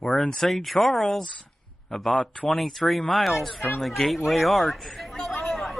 We're in St. Charles, about 23 miles from the Gateway Arch.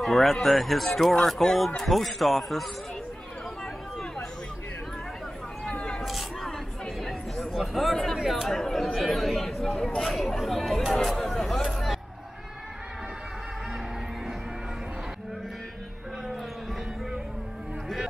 We're at the historic old post office.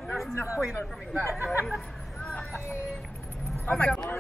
There's no way they're coming back, right? Oh my god.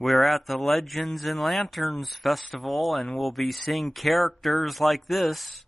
We're at the Legends and Lanterns Festival and we'll be seeing characters like this.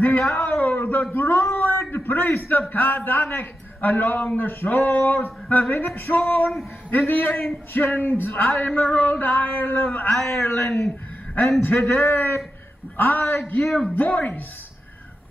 The owl, the druid priest of Cardanich, along the shores of Inishon in the ancient Emerald Isle of Ireland. And today I give voice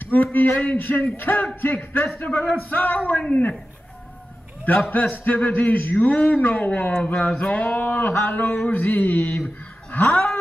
to the ancient Celtic festival of Samhain. The festivities you know of as All Hallows Eve. Halloween!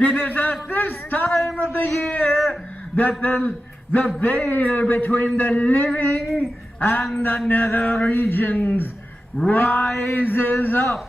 It is at this time of the year that the, the veil between the living and the nether regions rises up.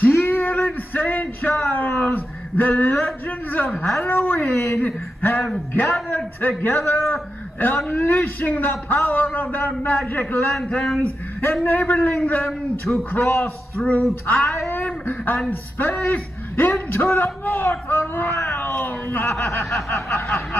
Here in St. Charles, the legends of Halloween have gathered together, unleashing the power of their magic lanterns, enabling them to cross through time and space into the mortal realm.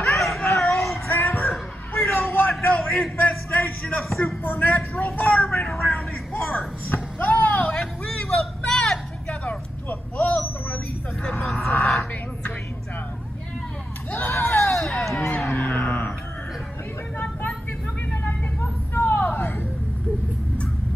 Hey there, old timer! We don't want no infestation of supernatural vermin around these parts! No, and we will band together to oppose the release of the monsters on Main Street. Yeah.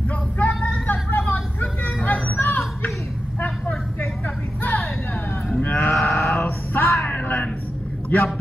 Your goblins and Brahman cooking and salty at first date to be had. Now, silence,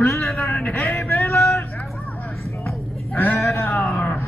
you blithering hay balers! Uh,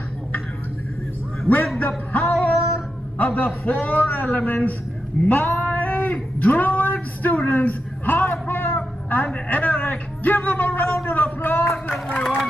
with the power of the four elements, my druid students, Harper and Eric, give them a round of applause, everyone.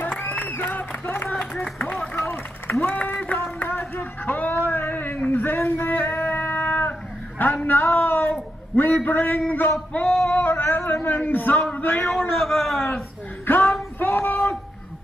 Raise up the magic portal, wave the magic coins in the air, and now we bring the four elements of the universe. Come forth,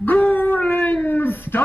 ghouling stones.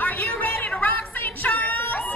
Are you ready to rock St. Charles?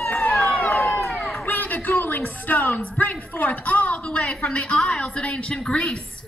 We, the Ghouling Stones, bring forth all the way from the Isles of ancient Greece.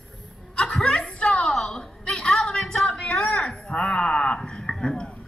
A crystal! The element of the earth! Ah,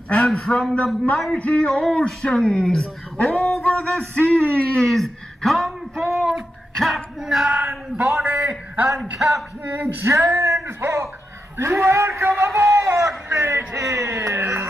and, from the mighty oceans, over the seas, come forth Captain Anne Bonny and Captain James Hook. Welcome aboard, mateys!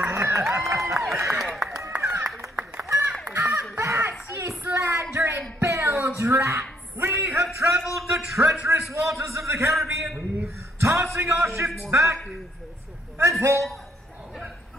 That's ye slandering bilge rats! We have traveled the treacherous waters of the Caribbean, tossing our ships back and forth,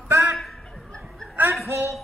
back and forth,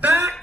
back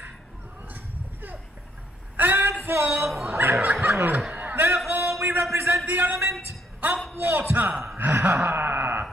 and forth. Therefore, we represent the element of water.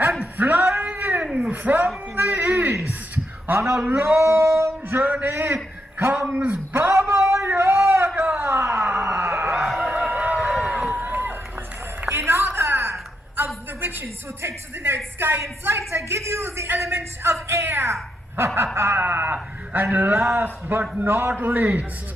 and flying in from the east on a long journey comes witches who take to the night sky in flight, I give you the element of air. and last but not least,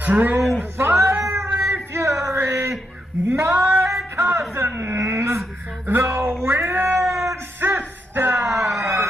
through fiery fury, my cousins, the Weird Sisters.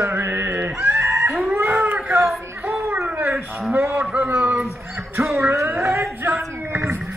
History. Welcome, foolish ah. mortals, to legends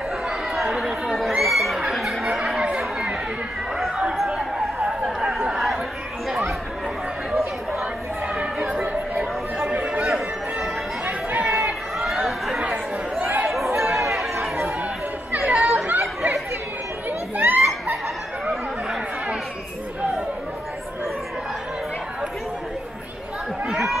Yeah.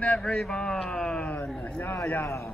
Welcome everyone. Yeah, yeah.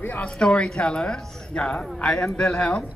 We are storytellers. Yeah, I am Wilhelm.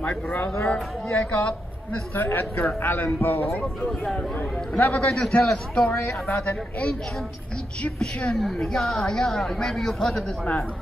My brother Jacob, Mr. Edgar Allan Poe. And now we're going to tell a story about an ancient Egyptian. Yeah, yeah. Maybe you've heard of this man.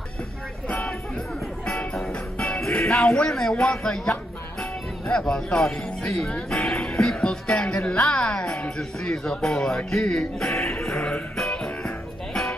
Now, when there was a young man who never started seeing people stand in line to see the boy king.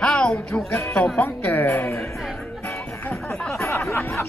How'd you get so funky?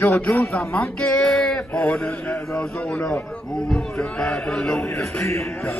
Juju's a monkey, born in Arizona, moved to Babylonian kingdom.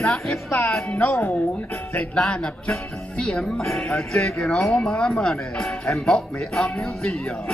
Now, if I'd known they'd line up just to see him, I'd taken all my money and bought me a museum.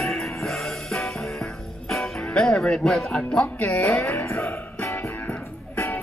Buried with a donkey.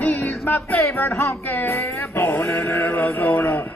He's my favorite honky, born in Arizona.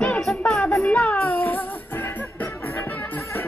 Dancing by the light.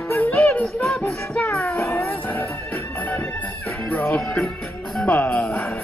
The ladies love his style. Rockin' smile.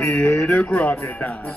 He ate a crocodile.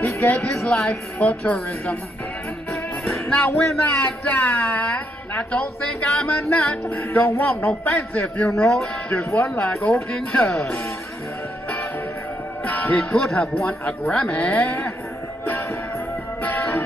He gave his life for tourism. Now when I die, now don't think I'm a nut. Don't want no fancy funeral, just one like old King Tut. He could have won a Grammy,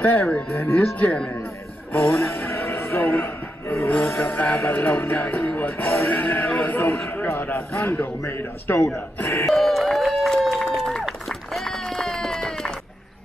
buried in his jimmy. Born in Arizona, to Babylonia. He was born in Arizona, got a condo made of stoner.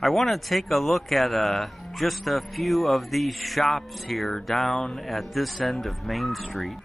I want to take a look at uh, just a few of these shops here down at this end of Main Street.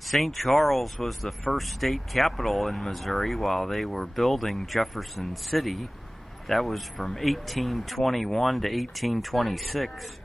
St. Charles was the first state capital in Missouri while they were building Jefferson City. That was from 1821 to 1826.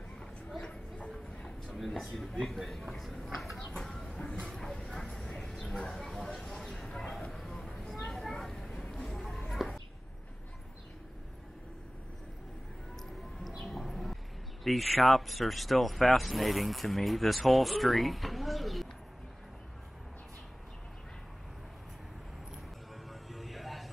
These shops are still fascinating to me. This whole street.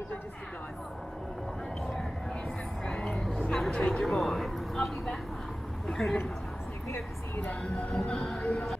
Never change your mind. I'll be back. we hope to see you then.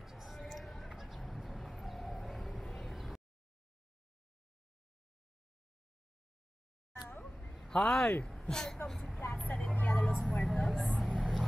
Hi. Welcome to Plaza Día de los Muertos.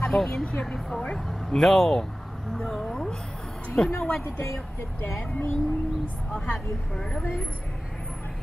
Have Oh. you been here before? No. No. Do you know what the Day of the Dead means, or have you heard of it?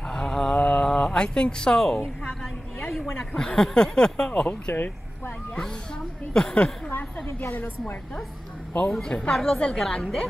Uh, I think so. You have an idea? You wanna come okay. well, yeah, come Plaza del Día de los Muertos. Okay. Carlos el Grande.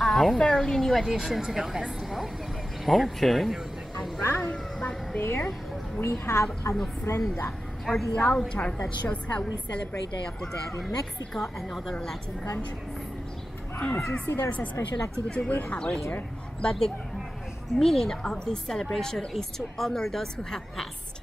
A Oh. fairly new addition to the festival. Okay. And right back there, we have an ofrenda, or the altar that shows how we celebrate Day of the Dead in Mexico and other Latin countries. As you see, there's a special activity we have here, but the meaning of this celebration is to honor those who have passed.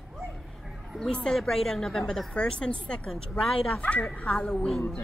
We celebrate on November the 1st and 2nd, right after Halloween.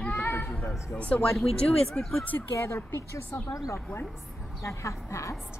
So what we do is we put together pictures of our loved ones that have passed,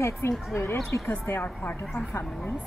pets included because they are part of our families,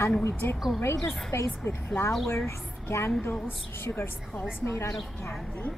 and we decorate the space with flowers, candles, sugar skulls made out of candy.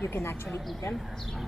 You can actually eat them,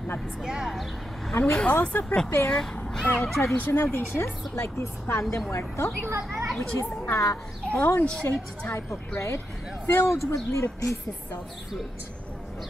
not this one. Yeah. And we also prepare uh, traditional dishes like this pan de muerto, which is a bone-shaped type of bread filled with little pieces of fruit.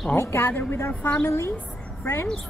Oh. We gather with our families, friends,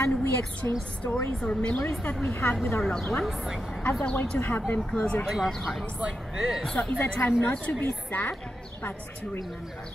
and we exchange stories or memories that we have with our loved ones as a way to have them closer to our hearts. So it's a time not to be sad, but to remember.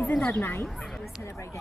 Isn't that nice? We celebrate Dead.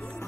Oh,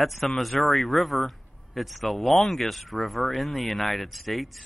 That's the Missouri River. It's the longest river in the United States.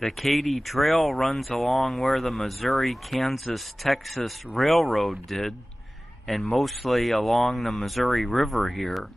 The Katy Trail runs along where the Missouri Kansas Texas Railroad did, and mostly along the Missouri River here.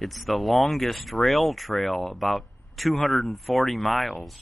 It's the longest rail trail, about 240 miles.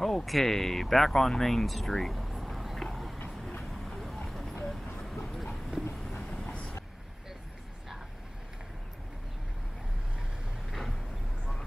Okay, back on Main Street.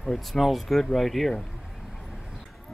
Or it smells good right here.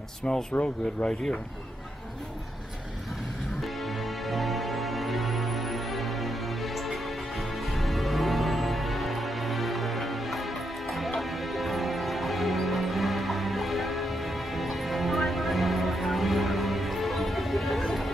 It smells real good right here.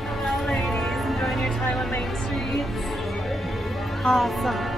Hello, ladies. Enjoying your time on Main Street? Awesome.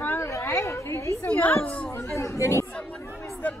All right. Thank you so much. And there needs someone who is the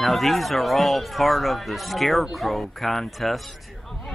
Now, these are all part of the Scarecrow contest.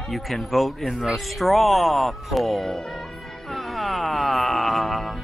You can vote in the straw poll. Ah.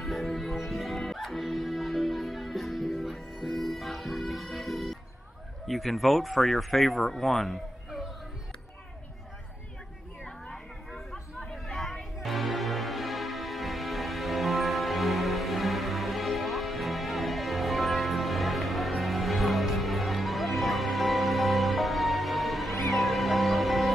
You can vote for your favorite one.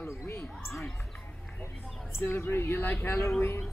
Halloween, aren't you? Celebrate, you like Halloween?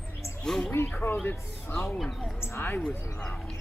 Well, we called it Samhain when I was around.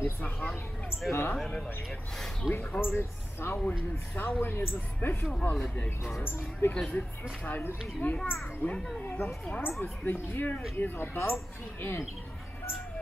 It's a holiday. Huh? We call it Samhain, and Samhain is a special holiday for us because it's the time of the year when the harvest, the year is about to end.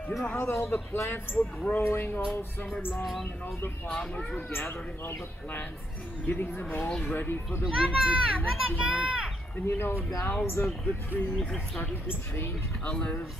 You know how all the plants were growing all summer long and all the farmers were gathering all the plants, getting them all ready for the winter to. And you know, now the, the trees are starting to change colors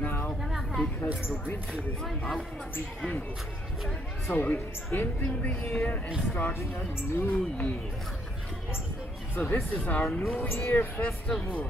now because the winter is about to begin. So we're ending the year and starting a new year. So this is our New Year festival.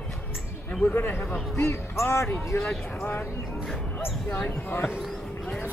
And we're going to have a big party. Do you like to party? Do you like party?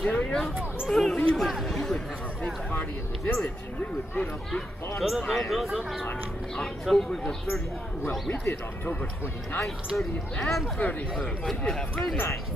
Cereal? Well, we would, we would have a big party in the village, and we would put a big bonfire on October the 30th. Well, we did October 29th, 30th, and 31st. We did three nights.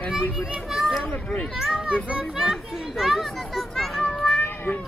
And we would celebrate. There's only one thing, though. This is the time when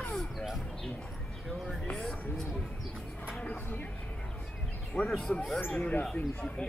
what are some scary things you can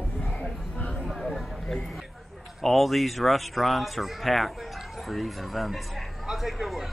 All these restaurants are packed for these events. I'll take your word.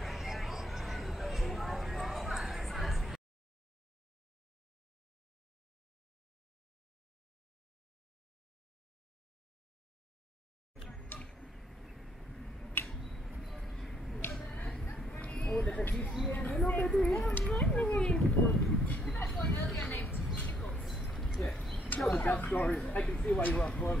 tell the best stories. I can see why you love books.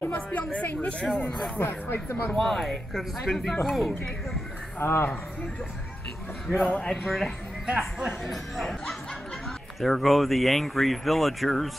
You must be on the same mission as us. Why? Because it's been defooled. Ah. Good old Edward There go the angry villagers.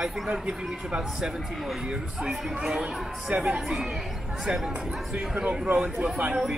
I think I'll give you each about 70 more years so you can grow into 70. 70. So you can all grow into a fine 50.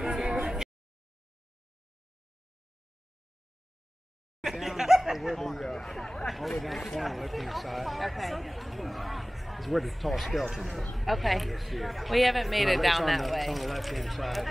where the, uh, all the way down the corner, left hand side. Okay. Is where the tall skeleton is. Okay. You'll see it. We haven't made it down that the, way. On the left hand side.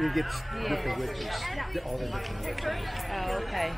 You get s- with the witches, all the different witches. Oh, okay.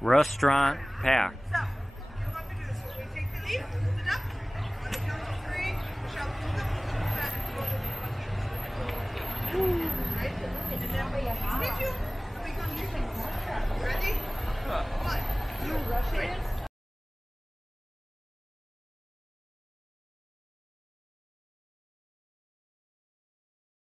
Restaurant packed.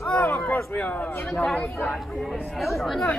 Oh, of course we are.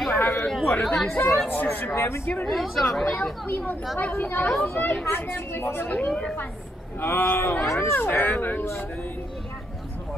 No. What are these? You simply haven't given me some. Well, we will let you know if we have them. We're still looking for funds. Oh, I understand. I understand.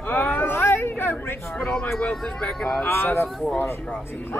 Uh, I, I rich, but all my wealth is back in Uh, set up for autocrossing.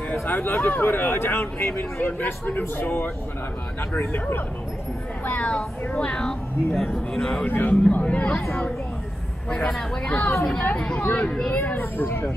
Yes, I would love to put a down payment or investment of sorts, but I'm uh, not very liquid at the moment. Well, well. You know, I would go. We're gonna, we're gonna open up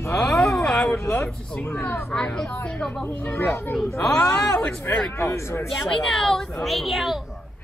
Oh, I would love to see that. Oh, Our hit single, Bohemian Rhapsody. Oh, it's very good. Yeah, we know. Thank you.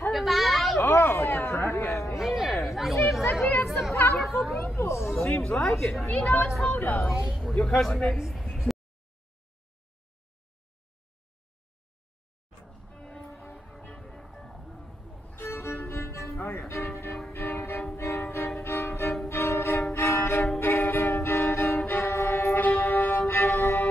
Goodbye. Oh, it's a track. Yeah. It seems like we have some powerful people. Seems like it. You know, it's Hodo. Your cousin, maybe?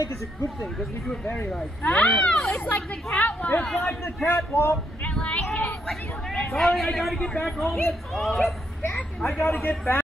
Walking the is a good thing because we do it very right. Oh, it's like the catwalk. It's like the catwalk. I like it. Sorry, I gotta get back home. Uh, I gotta get back.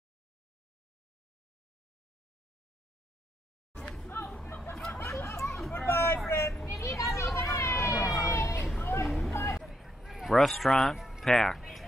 Restaurant packed.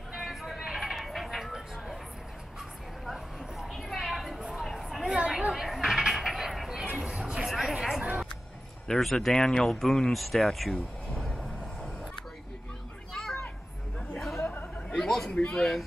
There's a Daniel Boone statue. He wasn't be friends.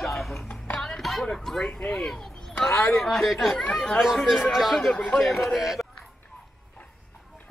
Java. What a great name. I didn't pick it. I Little couldn't- Mr. I Jonathan when he came about with that.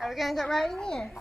Are we gonna go right in here?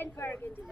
And burgundy.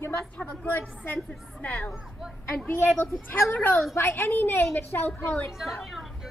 You must have a good sense of smell and be able to tell a rose by any name it shall call itself.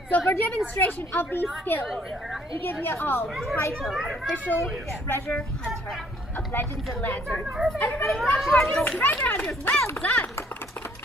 So for demonstration of these skills, we give you all the title official treasure hunter of Legends and Lanterns. These treasure hunters. Well done.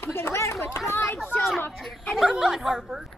You can wear them with pride, show them off to your enemies. Harper.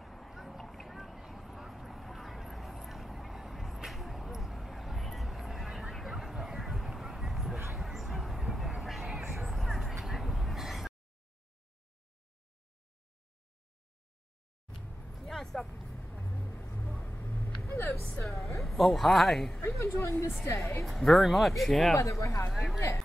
Oh, hi. Are you enjoying this day? Very much, Beautiful yeah. weather we're having. Yeah.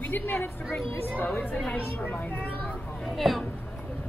We did manage to bring this though. It's a nice reminder. Ew.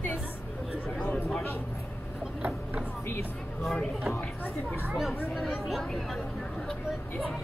This. These Gloria No, we're gonna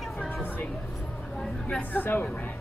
interesting. It's so rad.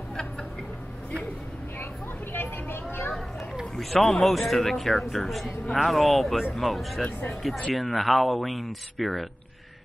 We saw most of the characters, not all, but most. That gets you in the Halloween spirit.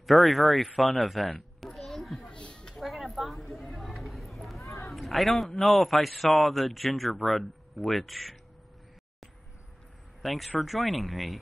Very, very fun event. We're gonna bump. I don't know if I saw the gingerbread witch. Thanks for joining me.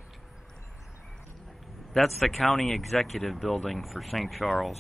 That's the county executive building for St. Charles.